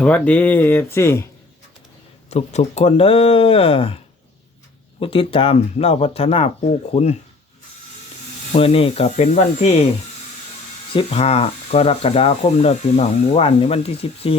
สวัสดีสิทุกทุกๆคนเด้อผู้ติดตามเล่าพัฒนาปูขุนเมื่อนี้ก็เป็นวันที่สิบห้ากรกฎาคมเด้อพี่น้องเมื่อวานในวันที่สิบสี่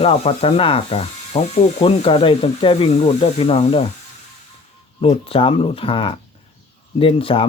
เล่าพัฒนากะของปูขุนก็ได้ตั้งแต่วิ่งรูดเด้อพี่น้องเด้อรูดสามรูดหาเด่นสาม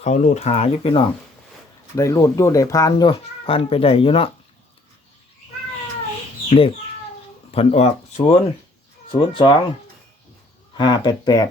เขารูดหาอยู่พี่น้อง ได้รูดอยู่ได้พานอยู่พานไปได้อยู่เนาะ เลขผลออกศูนย์ศูนย์สองห้าแปดแปด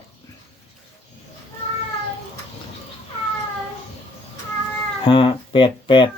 ห้าแปดแปด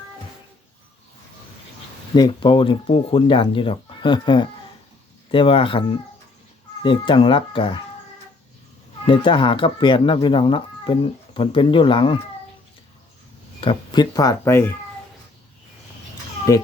เลขเป่านี่ปู้คุณยันอยู่ดอกแต่ว่าขันเลขตั้งรักกะในทหาก็เปลี่ยนนะพี่น้องเนาะเป็นผลเป็นอยู่หลัง กับผิดพลาดไป เด็ก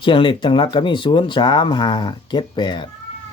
เชียงเล็กจังรักก็มีศูนย์สามห้าเจ็ดแปด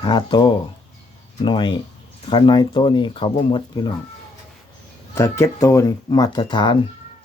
ห้าโตหน่อยขันหน่อยโตนี่เขาบ่หมดพี่น้องแต่เก็ตโตนี่มาตรฐาน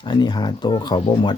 อันนี้หาโตเขาบ่หมด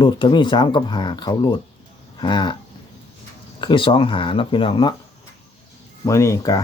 รูดก็มีสามกับหาเขารูดหาคือสองหาเนาะพี่น้องเนาะเมื่อนี้กะ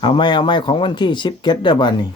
เอาไม่เอาไม่ของวันที่สิบเก็ตได้อบันนี่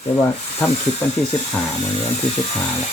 แต่ว่าทำคลิปวันที่สิบหาเหมือนี้วันที่สิบหาละ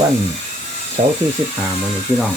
วัน เสาร์ที่สิบห้ามันพี่น้อง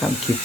ทำคลิป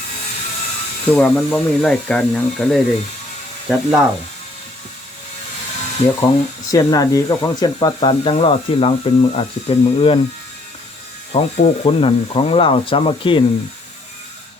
คือว่ามันบ่มีรายการยังก็เลยได้จัดเล่าเดี๋ยวของเซียนนาดีก็ของเซียนปาตันจังรอดที่หลังเป็นมืออาจจะเป็นมือเอื้อน ของปูขุนหันของเล่าสามัคคีน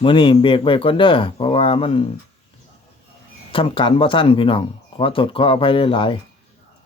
มือนี่เบรกไว้ก่อนเด้อเพราะว่ามันทำการบ่ท่านพี่น้อง ขอตดขออภัยหลาย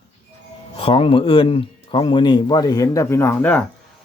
ๆของมืออื่นของมือนี่บ่ได้เห็นได้พี่น้องเด้อ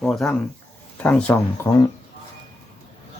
บ่ทั้ง ทางส่องของ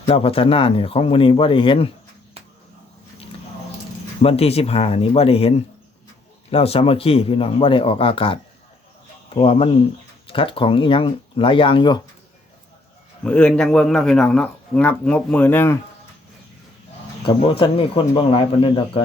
เราพัฒนาเนี่ยของมูนีว่าได้เห็น วันที่สิบห้านี่ว่าได้เห็นเราสามัคคีพี่น้องว่าได้ออกอากาศ เพราะว่ามันคัดของอีหยังหลายอย่างอยู่มืออื่นยังเวิงนะพี่น้องเนาะงับงบมือนึงกับโบท่านมีคนเบื้งหลายประเด็นดอกกั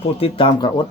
ผู้ติดตามกับอด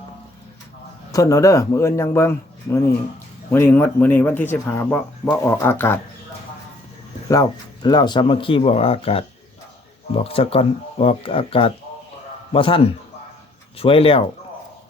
ทนเอาเด้อมืออื่นยังเบิ้งมือนี้มือนี้งดมือนี้วันที่สิบห้าบ่บ่ออกอากาศ เล่าเล่าสามัคคีบอกอากาศ บอกสะกอนบอกอากาศบ่ท่านสวยแล้ว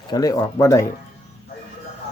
ก็เลยออกบ่ได้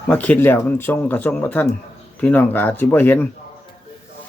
มาคิดแล้วมันทรงกับทรงบ่ท่านพี่น้องก็อาจสิบ่เห็น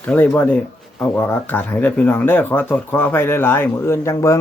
ก็เลยบ่ได้เอาออกอากาศให้ได้พี่น้องได้ขอโทษขออภัยหลายๆมื้ออื่นจังเบิง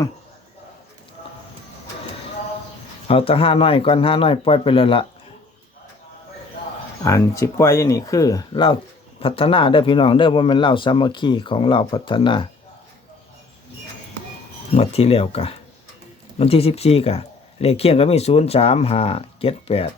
เอาตั้งห้าน้อยก่อนห้าน้อยปล่อยไปเลยละอันสิปล่อยอย่นี้คือเล่า พัฒนาได้พี่น้องเด้อว่ามันเล่าสามัคคีของเราพัฒนาหมดที่แล้วกะวันที่สิบสี่กะเลขเคียงก็มีศูนย์สามห้าเจ็ดแปด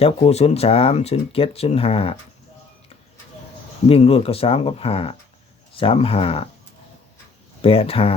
จับคู่ศูนย์สามศูนย์เจ็ดศูนย์ห้าวิ่งรูดก็สามกับห้าสามห้าแปดห้า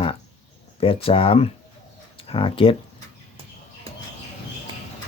แปดสามห้าเจ็ด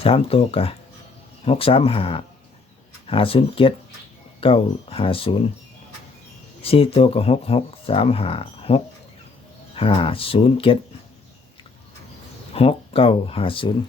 สามตัวกะหกสามห้าห้าศูนย์เจ็ด เก้าหาศูนย์สี่ตัวก็หกหกสามหาหกหาศูนย์เจ็ดหกเก้าหาศูนย์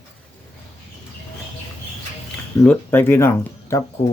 หลุดไปพี่น้องกับครู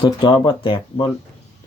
ตัวจอบ่แตกบ่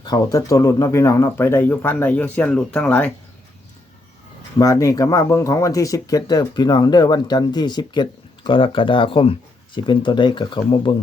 เข่าตัวตัวหลุดเนาะพี่น้องเนาะไปได้ยุพันได้ยุเสี้ยนหลุดทั้งหลายบาทนี้ก็มาเบิ่งของวันที่สิบเจ็ดเด้อพี่น้องเด้อวันจันทร์ที่สิบเจ็ดกรกฎาคมสิเป็นตัวใดก็เขามาเบิ่ง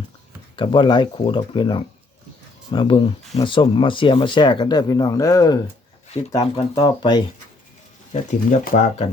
กับว่าหลายคู่ดอกพี่น้อง มาบิงมาส้มมาเสียมาแช่กันเด้อพี่น้องเด้อติดตามกันต่อไปจะถิ่มยับปลากัน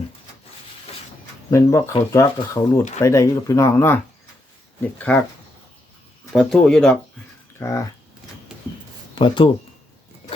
เป็นบ่าเขาจอกกับเขาลูดไปได้อยู่ดอพี่น้องเนาะนี่คากปลาทูอยู่ดอกคาปลาทู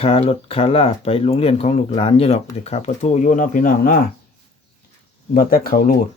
คารถคาล่าไปโรงเรียนของลูกหลานอยู่ดอกเด็กคาปลาทูอยู่นะพี่น้องเนาะบ่แต่เขาลูด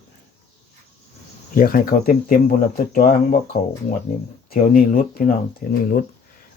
อยากให้เขาเต็มเต็มพลตัวจอยของบ่าเขางวดนี้ เที่ยวนี้รุดพี่น้องเที่ยวนี้รุด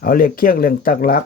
เอาเรียกเคียงเรียงตักลัก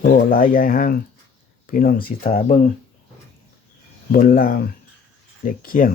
โอ้หลายยายห้าง พี่น้องสิถาเบิงบนลางเรียกเคียง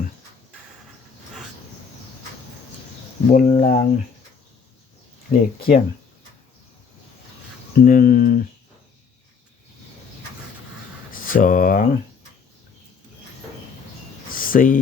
บนลางเรียกเคียงหนึ่งสองสี่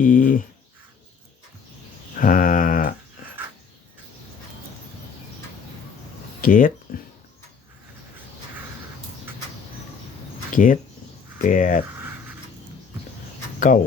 ห้า เกตเกตแปดเก้า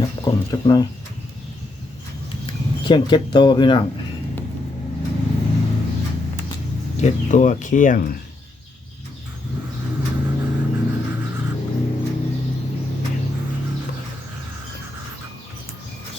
นับกล่องจักหน่อยเคียงเจ็ดตัวพี่น้องเจ็ดตัวเคียง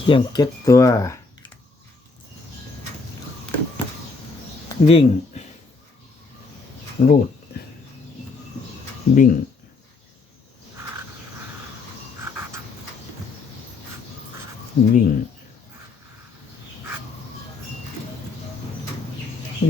เคียงเจ็ดตัว วิ่ง รูด วิ่ง วิ่ง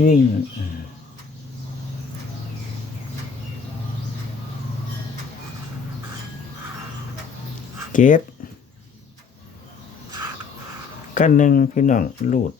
วิ่งเกต กันหนึ่งพี่น้องรูด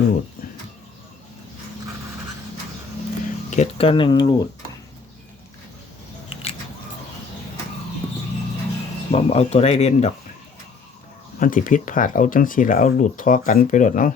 รูดเก็ดกันหนึ่งรูดบอมเอาตัวได้เรียนดอก มันสิพิษผาดเอาจังสีแล้วเอาหลุดทอกันไปโดดเนาะ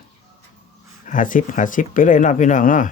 หาสิบหาสิบไปเลยเนาะพี่น้องเนาะ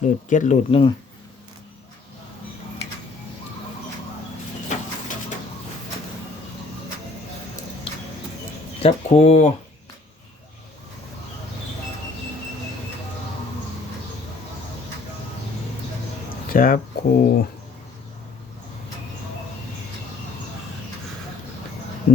หลุดเก็ดหลุดหนึ่ง จับครูจับครู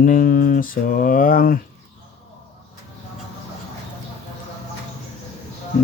หนึ่งสอง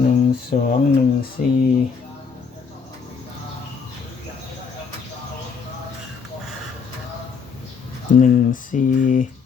หนึ่งสองหนึ่งสี่หนึ่งสี่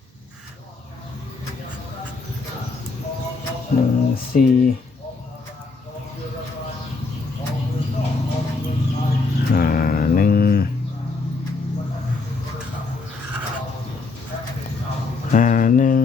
สี่ห้าหนึ่งห้าหนึ่ง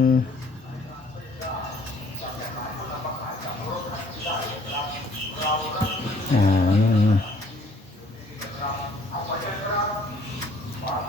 ห้าหนึ่ง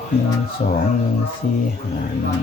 หนึ่งสองหนึ่งสี่ห้าหนึ่ง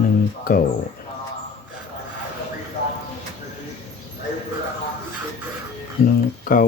หนึ่งเก้า หนึ่งเก้า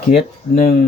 เกียรติหนึ่ง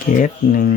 เกียรติหนึ่ง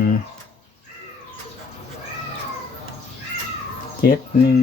จ็ดหนึ่ง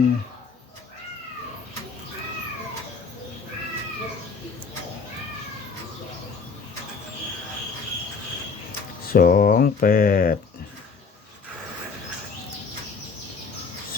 สองแปด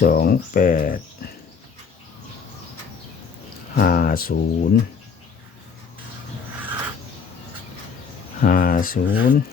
สองแปดห้าศูนย์ห้าศูนย์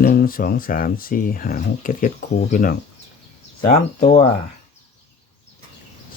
หนึ่งสองสามสี่ห้าหกเจ็ดเจ็ดคูพี่น้องสามตัว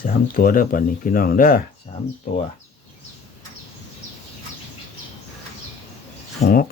สามตัวเด้อป่านนี้พี่น้องเด้อสามตัวหก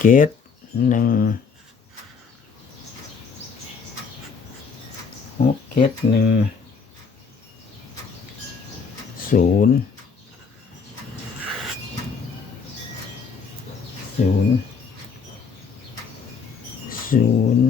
เจ็ดหนึ่งหกเจ็ดหนึ่งศูนย์ ศูนย์ศูนย์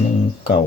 หนึ่งเก่า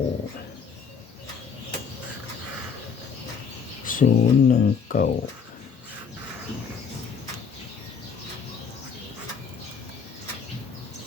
ศูนย์หนึ่งเก่า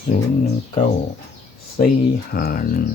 ศูนย์หนึ่งเก้าสี่ห้าหนึ่ง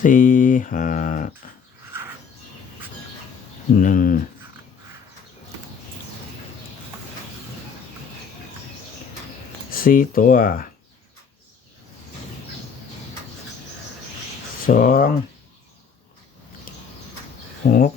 สี่ห้าหนึ่ง สี่ตัวสองหก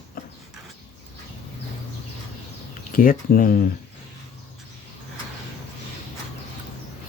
เกตหนึ่ง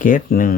เกเกตหนึ่ง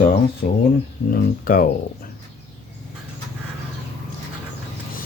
สองศูนย์หนึ่งเก้า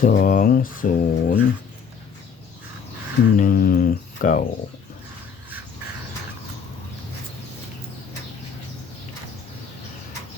สองศูนย์ หนึ่งเก้า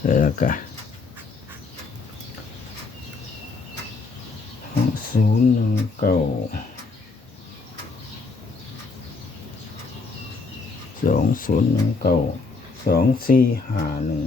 แล้วก็ศูนย์หนึ่งเก้าสองศูนย์หนึ่งเก้าสองสี่ห้าหนึ่ง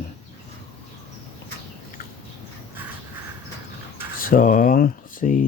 สองสี่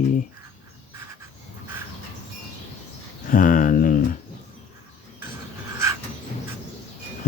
ห้าหนึ่ง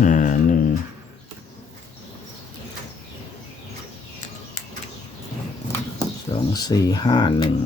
ห้าหนึ่งสองสี่ห้าหนึ่ง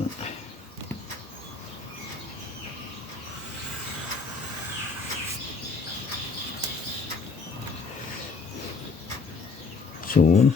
ศูนย์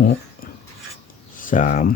หกสาม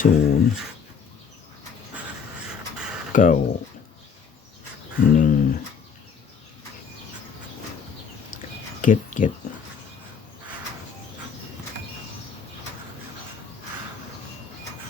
ศูนย์เก้าหนึ่ง เก็ดเก็ด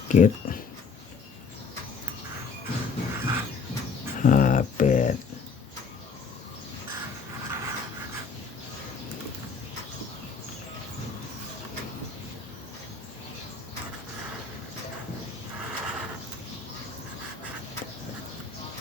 เก็ดห้าแปด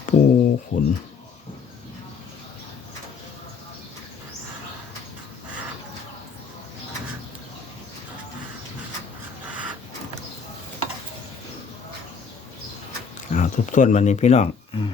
ปูขุนเอา ทบทวนวันนี้พี่น้องอืม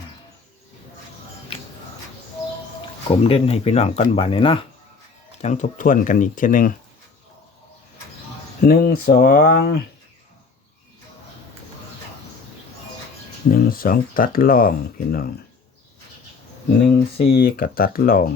กลมเด่นให้พี่น้องกันบานนี้เนะจังทบทวนกันอีกทีหนึ่งหนึ่งสองหนึ่งสองตัดล่องพี่น้องหนึ่งสี่ก็ตัดล่อง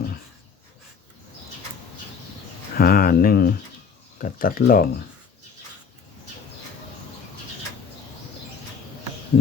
ห้าหนึ่งก็ตัดล่อง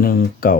หนึ่งเก่า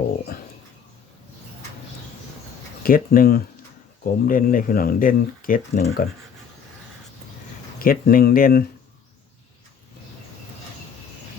เกตหนึ่งกลมเด่นเลยพี่น้องเด่นเกตหนึ่งก่อนเกตหนึ่งเด่น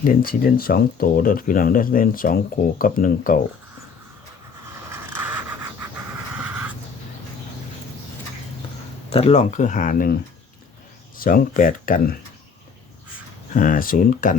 เด่นสีเด่นสองตัวเด้อพี่น้องเด้อเด่นสองคู่กับหนึ่งเก่าตัดล่องคือหาหนึ่งสองแปดกันหาศูนย์กัน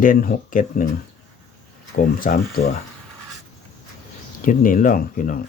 เด่นหกเก็ดหนึ่งกลมสามตัวจุดนี้ล่องพี่น้อง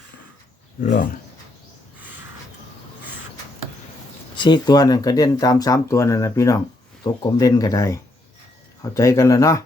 ล่องสี่ตัวนั่นก็เด่นตามสามตัวนั่นแหละพี่น้องตัวกลมเด่นก็ได้ เข้าใจกันแล้วเนาะ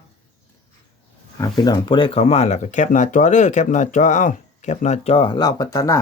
พี่น้องผู้ใดเข้ามาแล้วก็แคปหน้าจอเด้อแคปหน้าจอเอาแคปหน้าจอเล่าพัฒนา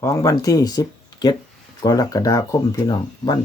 ของวันที่สิบเจ็ดกรกฎาคมพี่น้องวัน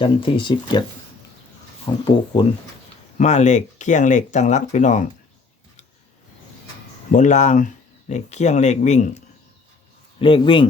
จันทร์ที่สิบเจ็ดของปูขุน มาเลขเคียงเลขตั้งรักพี่น้อง บนรางเลขเคียงเลขวิ่งเลขวิ่ง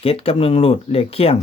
เก็ดกับหนึ่งหลุดเลขเคียง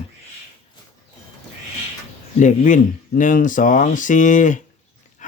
เลขวินหนึ่งสองสี่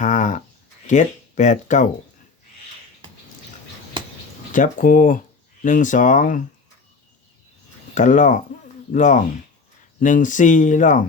ห้าเจ็ดแปดเก้าจับคูหนึ่งสองกันล่อล่องหนึ่งสี่ล่อง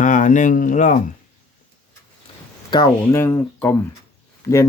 ห้าหนึ่งล่อง เก้าหนึ่งกลมเด่น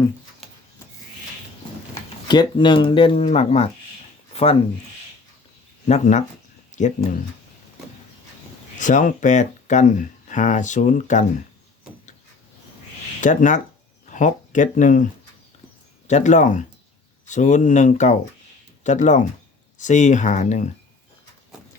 เจ็ดหนึ่งเด่นมากมากฟันนักนักเจ็ดหนึ่งสองแปดกันห้าศูนย์กัน จัดนักหกเจ็ดหนึ่งจัดล่องศูนย์หนึ่งเก้าจัดล่องสี่หาหนึ่ง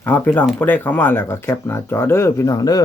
เอาพี่น้องผู้ได้เข้ามาแล้วก็แคปหน้าจอเด้อพี่น้องเด้อ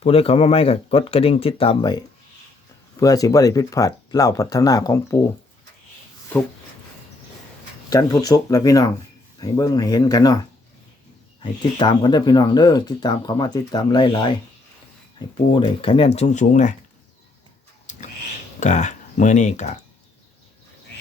ผู้ได้เข้ามาใหม่ก็กดกระดิ่งติดตามไว้ พื่อสิบ่ได้ผิดพลาดเล่าพัฒนาของปูทุก จันทร์พุธศุกร์แล้วพี่น้อง ให้เบิ่งให้เห็นกันเนาะให้ติดตามกันเด้พี่น้องเด้อติดตามเขามาติดตามหลายๆให้ปูได้คะแนนสูงๆนะกะเมื่อนี้กะ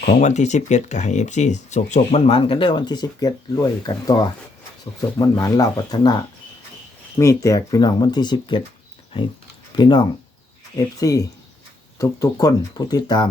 ของวันที่สิบเจ็ดกะให้เอฟซีโศกโศกมันหมานกันเด้อวันที่สิบเจ็ดรวยกันต่อโศกโศกมันหมานเล่าพัฒนา มีแตกพี่น้องวันที่สิบเจ็ดให้พี่น้อง FC ทุกๆคนผู้ติดตาม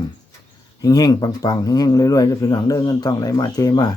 เฮงๆปังๆเฮงๆรวยๆเด้อพี่น้องเด้อเงินทองไหลมาเทมา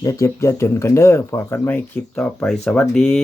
อย่าเจ็บอย่าจนกันเด้อพอกันไม่คลิปต่อไปสวัสดี